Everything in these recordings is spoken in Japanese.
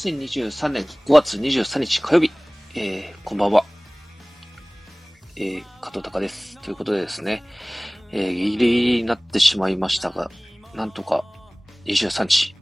2023年5月23日火曜日、えー、こんばんは。えー、加藤隆です。ということでですね、えー、ギリギリになってしまいましたが、なんとか23日、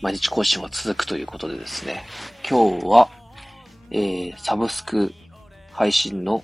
毎日更新は続くということでですね、今日は、えー、サブスク配信の、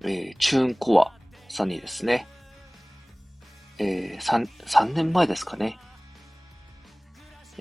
えー、チューンコアさんにですね、えー、3、3年前ですかね、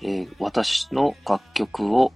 えー、私の楽曲を、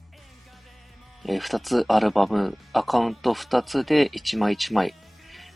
えー、2つアルバム、アカウント2つで1枚1枚、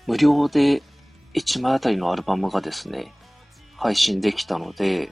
無料で1枚あたりのアルバムがですね、配信できたので、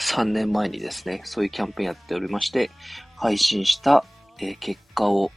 3年前にですね、そういうキャンペーンやっておりまして、配信した、えー、結果を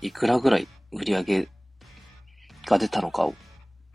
いくらぐらい売り上げが出たのかを、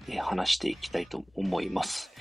え、話していきたいと思います。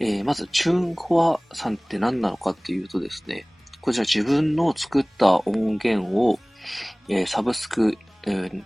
えー、まず、チューンコアさんって何なのかっていうとですね、こちら自分の作った音源を、えー、サブスク、えー、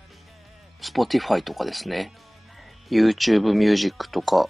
Spotify とかですね、YouTube Music とか、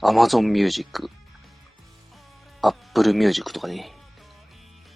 Amazon Music、Apple Music とかに、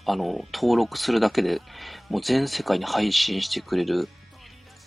あの、登録するだけでもう全世界に配信してくれる、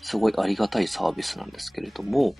すごいありがたいサービスなんですけれども、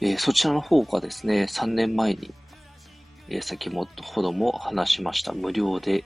えー、そちらの方がですね、3年前にえー、先ほども話しました無料で、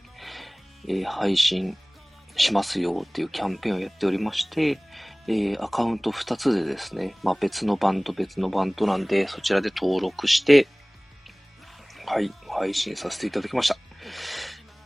え、配信しますよっていうキャンペーンをやっておりまして、え、アカウント2つでですね、まあ、別のバンド別のバンドなんで、そちらで登録して、はい、配信させていただきました。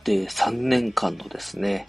で、3年間のですね、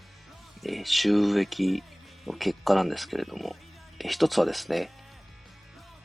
え、収益の結果なんですけれども、えー、一つはですね、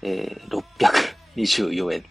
えー、624円。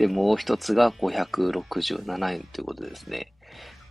で、もう一つが567円ということですね、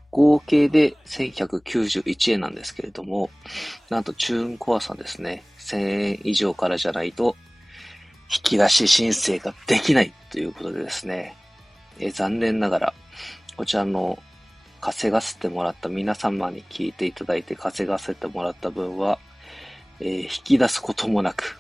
合計で1191円なんですけれども、なんとチューンコアさんですね、1000円以上からじゃないと、引き出し申請ができないということでですね、え残念ながら、こちらの稼がせてもらった皆様に聞いていただいて稼がせてもらった分は、えー、引き出すこともなく、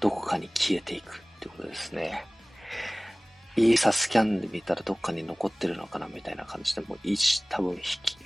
どこかに消えていくということですね。イーサスキャンで見たらどっかに残ってるのかなみたいな感じでもいいし、多分引き、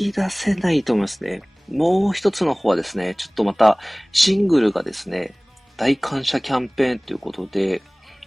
引き出せないと思いますね。もう一つの方はですね、ちょっとまたシングルがですね、大感謝キャンペーンということで、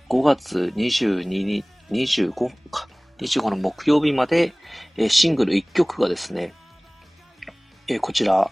5月22日、25か、25の木曜日まで、えシングル1曲がですね、えこちら、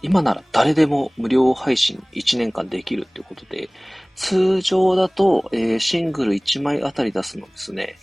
今なら誰でも無料配信1年間できるということで、通常だと、えー、シングル1枚あたり出すのですね、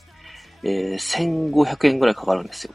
えー、1500円ぐらいかかるんですよ。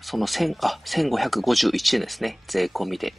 その1000、あ、1551円ですね。税込みで。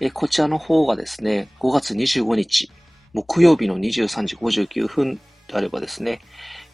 えー、こちらの方がですね、5月25日、木曜日の23時59分であればですね、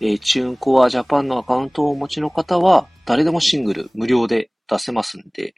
えー、チューンコアジャパンのアカウントをお持ちの方は、誰でもシングル無料で出せますんで、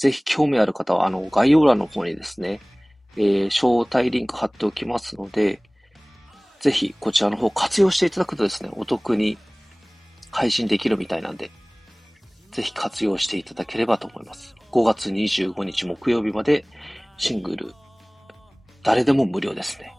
ぜひ興味ある方は、あの、概要欄の方にですね、えー、招待リンク貼っておきますので、ぜひこちらの方活用していただくとですね、お得に配信できるみたいなんで、ぜひ活用していただければと思います。5月25日木曜日までシングル、誰でも無料ですね。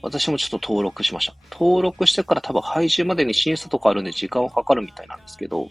私もちょっと登録しました。登録してから多分配信までに審査とかあるんで時間はかかるみたいなんですけど、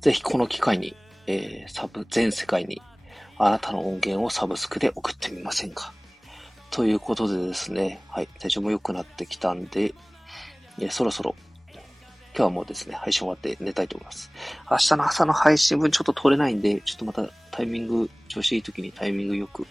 ぜひこの機会にえー、サブ、全世界にあなたの音源をサブスクで送ってみませんかということでですね、はい、体調も良くなってきたんで、えー、そろそろ、今日はもうですね、配信終わって寝たいと思います。明日の朝の配信分ちょっと撮れないんで、ちょっとまたタイミング、調子いい時にタイミングよく、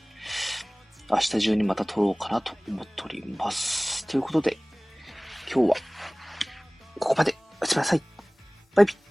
明日中にまた撮ろうかなと思っております。ということで、今日は、ここまで。おやすみなさい。バイビー。